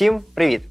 Всім привіт!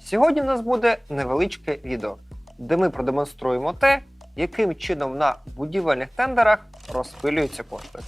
Сьогодні в нас буде невеличке відео, де ми продемонструємо те, яким чином на будівельних тендерах розпилюються кошти.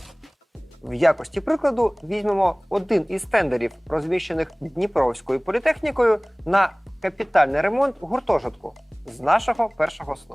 В якості прикладу візьмемо один із тендерів, розміщених Дніпровською політехнікою на капітальний ремонт гуртожитку з нашого першого сну.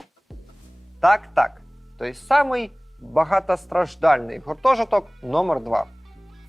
Так, так, той самий багатостраждальний гуртожиток номер 2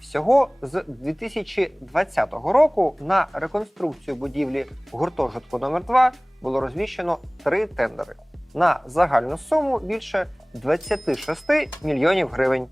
Всього з 2020 року на реконструкцію будівлі гуртожитку номер 2 було розміщено три тендери на загальну суму більше 26 мільйонів гривень.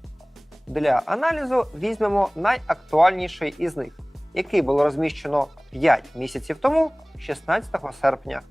Для аналізу візьмемо найактуальніший із них, який було розміщено 5 місяців тому, 16 серпня.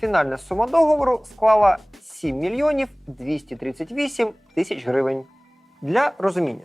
Фінальна сума договору склала 7 мільйонів 238 тисяч гривень. Для розуміння,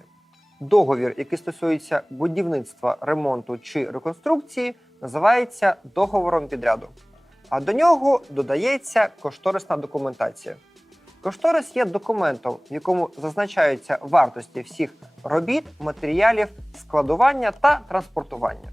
договір, який стосується будівництва, ремонту чи реконструкції, називається договором підряду. А до нього додається кошторисна документація. Кошторис є документом, в якому зазначаються вартості всіх робіт, матеріалів, складування та транспортування.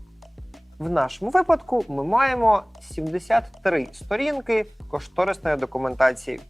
В нашому випадку ми маємо 73 сторінки кошторисної документації.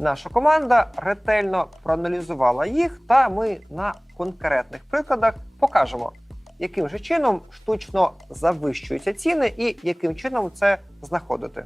Наша команда ретельно проаналізувала їх, та ми на конкретних прикладах покажемо, яким же чином штучно завищуються ціни і яким чином це знаходити.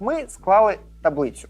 Ми склали таблицю,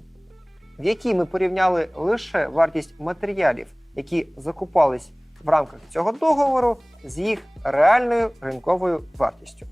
в якій ми порівняли лише вартість матеріалів, які закупались в рамках цього договору, з їх реальною ринковою вартістю.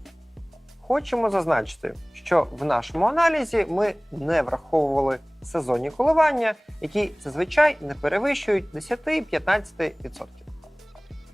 Хочемо зазначити, що в нашому аналізі ми не враховували сезонні коливання, які зазвичай не перевищують 10-15%.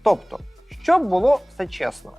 Тобто, щоб було все чесно,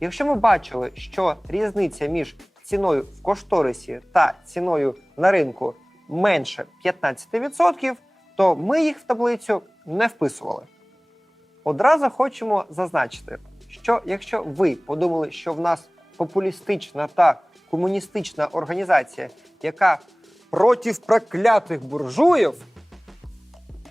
якщо ми бачили, що різниця між ціною в кошторисі та ціною на ринку менше 15%, то ми їх в таблицю не вписували. Одразу хочемо зазначити, що якщо ви подумали, що в нас популістична та комуністична організація, яка проти проклятих буржуїв,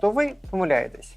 то ви помиляєтесь.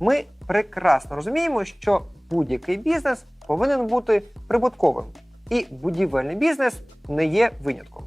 Ми прекрасно розуміємо, що будь-який бізнес повинен бути прибутковим, і будівельний бізнес не є винятком.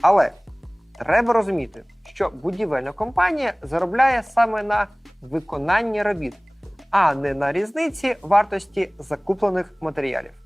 Але треба розуміти, що будівельна компанія заробляє саме на виконанні робіт, а не на різниці вартості закуплених матеріалів.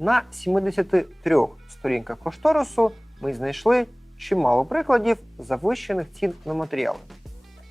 На 73 сторінках кошторису ми знайшли чимало прикладів завищених цін на матеріали.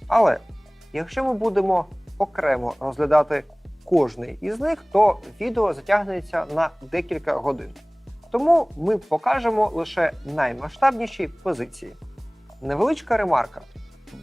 Але якщо ми будемо окремо розглядати кожний із них, то відео затягнеться на декілька годин. Тому ми покажемо лише наймасштабніші позиції. Невеличка ремарка: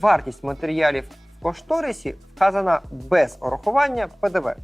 вартість матеріалів в кошторисі вказана без урахування ПДВ.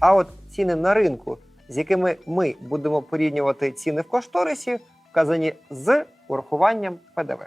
А от ціни на ринку, з якими ми будемо порівнювати ціни в кошторисі, вказані з урахуванням ПДВ.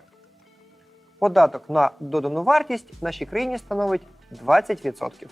Податок на додану вартість в нашій країні становить 20%.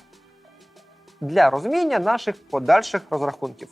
Для розуміння наших подальших розрахунків.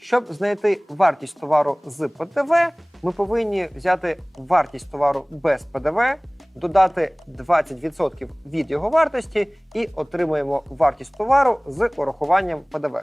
Щоб знайти вартість товару з ПДВ, ми повинні взяти вартість товару без ПДВ, додати 20% від його вартості і отримаємо вартість товару з урахуванням ПДВ.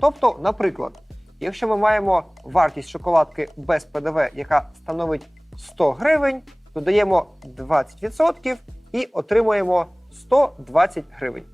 Тобто, наприклад, якщо ми маємо вартість шоколадки без ПДВ, яка становить 100 гривень, додаємо 20% і отримуємо 120 гривень.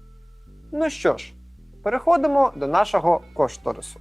Ну що ж, переходимо до нашого кошторису.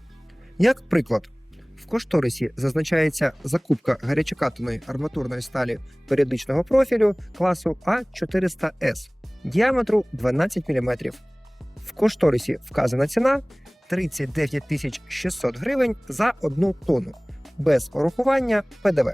Як приклад, в кошторисі зазначається закупка гарячокатаної арматурної сталі періодичного профілю класу А400С діаметру 12 мм. В кошторисі вказана ціна 39 тисяч 600 гривень за одну тонну без урахування ПДВ.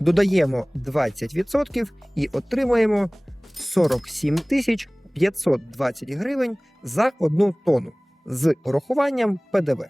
Додаємо 20% і отримаємо 47 тисяч 520 гривень за одну тонну з урахуванням ПДВ.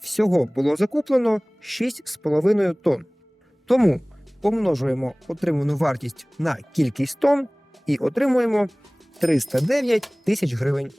Всього було закуплено 6,5 тонн. Тому помножуємо отриману вартість на кількість тонн і отримуємо 309 тисяч гривень.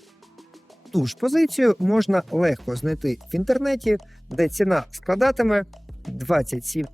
Ту ж позицію можна легко знайти в інтернеті, де ціна складатиме 27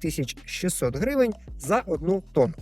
600 гривень за одну тонну.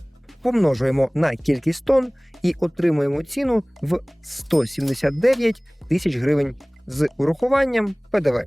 Помножуємо на кількість тонн і отримуємо ціну в 179 тисяч гривень з урахуванням ПДВ.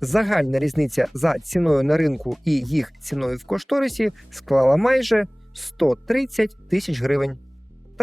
Загальна різниця за ціною на ринку і їх ціною в кошторисі склала майже 130 тисяч гривень.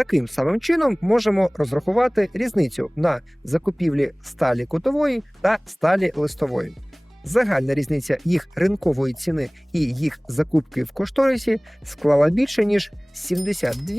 Таким самим чином можемо розрахувати різницю на закупівлі сталі кутової та сталі листової. Загальна різниця їх ринкової ціни і їх закупки в кошторисі склала більше ніж 72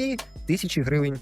тисячі гривень.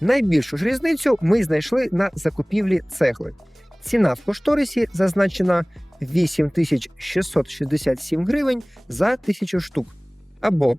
Найбільшу ж різницю ми знайшли на закупівлі цегли. Ціна в кошторисі зазначена 8667 гривень за тисячу штук, або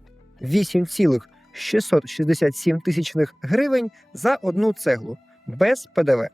8,667 тисячних гривень за одну цеглу без ПДВ.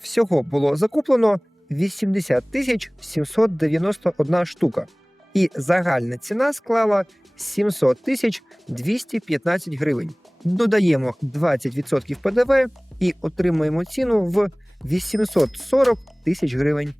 Всього було закуплено 80 тисяч 791 штука, і загальна ціна склала 700 тисяч 215 гривень. Додаємо 20% ПДВ і отримуємо ціну в 840 тисяч гривень.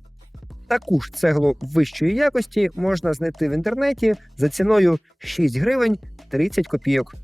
Таку ж цеглу вищої якості можна знайти в інтернеті за ціною 6 гривень 30 копійок.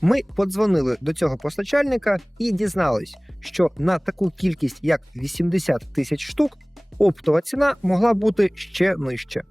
Ми подзвонили до цього постачальника і дізнались, що на таку кількість, як 80 тисяч штук, оптова ціна могла бути ще нижче.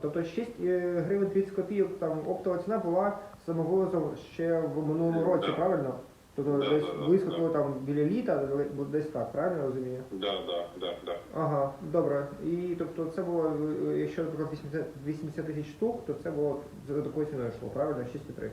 Тобто 6 е, гривень 30 копійок там оптова ціна була самовивозом ще в минулому році, Да. правильно? Тобто Да, десь да, близько да. того там біля літа, десь так, правильно я розумію? Да, да, да, да. Ага, добре. І тобто це було, е, якщо наприклад 80, 80 тисяч штук, то це було за такою ціною йшло, правильно? 6,3.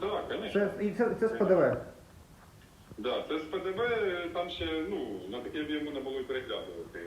Да, конечно. Це, і це, це з ПДВ. Да, це з ПДВ, там ще, ну, на таке об'єму не було і переглядувати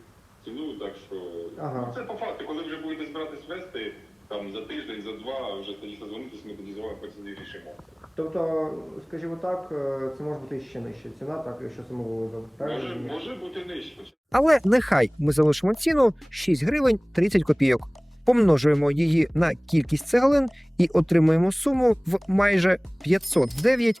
ціну, так що Ага. ну, це по факту, коли вже будете збиратись вести, там за тиждень, за два, вже тоді созвонитись, ми тоді з вами ціні рішимо. Тобто, скажімо так, е, це може бути ще нижча ціна, так, якщо самовивозом. Правильно? Може, може бути нижче. Але нехай ми залишимо ціну 6 гривень 30 копійок. Помножуємо її на кількість цеглин і отримуємо суму в майже 509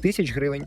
тисяч гривень.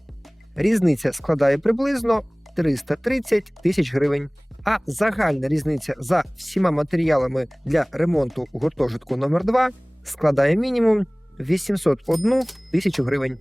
Різниця складає приблизно 330 тисяч гривень. А загальна різниця за всіма матеріалами для ремонту гуртожитку номер 2 складає мінімум 801 тисячу гривень.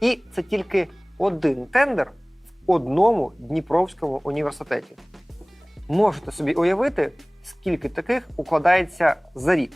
І це тільки один тендер в одному Дніпровському університеті. Можете собі уявити, скільки таких укладається за рік.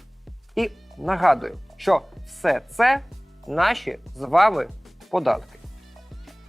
І нагадую, що все це наші з вами податки.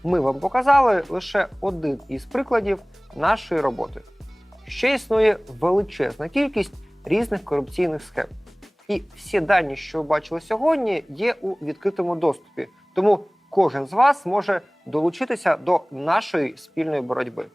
Ми вам показали лише один із прикладів нашої роботи. Ще існує величезна кількість різних корупційних схем. І всі дані, що ви бачили сьогодні, є у відкритому доступі. Тому кожен з вас може долучитися до нашої спільної боротьби.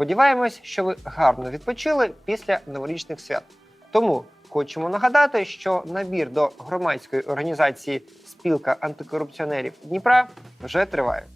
Сподіваємось, що ви гарно відпочили після новорічних свят. Тому хочемо нагадати, що набір до громадської організації Спілка антикорупціонерів Дніпра вже триває.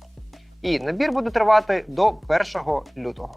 І набір буде тривати до 1 лютого.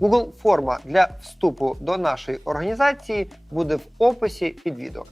Google форма для вступу до нашої організації буде в описі під відео.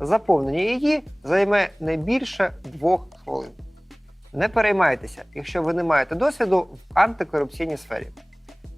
Заповнення її займе не більше двох хвилин. Не переймайтеся, якщо ви не маєте досвіду в антикорупційній сфері.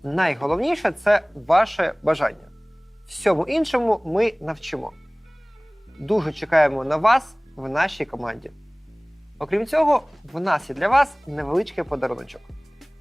Найголовніше це ваше бажання. Всьому іншому ми навчимо. Дуже чекаємо на вас в нашій команді. Окрім цього, в нас є для вас невеличкий подаруночок,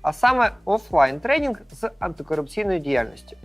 а саме офлайн тренінг з антикорупційної діяльності.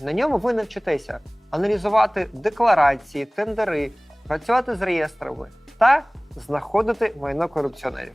На ньому ви навчитеся аналізувати декларації, тендери, працювати з реєстрами та знаходити майно корупціонерів.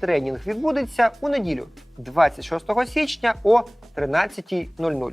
Тренінг відбудеться у неділю, 26 січня о 13.00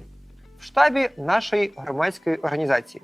в штабі нашої громадської організації,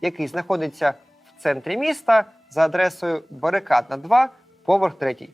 який знаходиться в центрі міста за адресою Барикадна 2, поверх 3.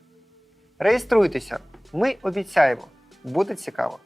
Реєструйтеся, ми обіцяємо, буде цікаво.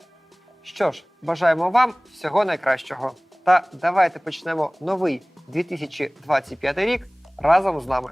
Що ж, бажаємо вам всього найкращого. Та давайте почнемо новий 2025 рік разом з нами.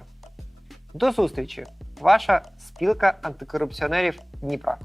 До зустрічі! Ваша спілка антикорупціонерів Дніпра.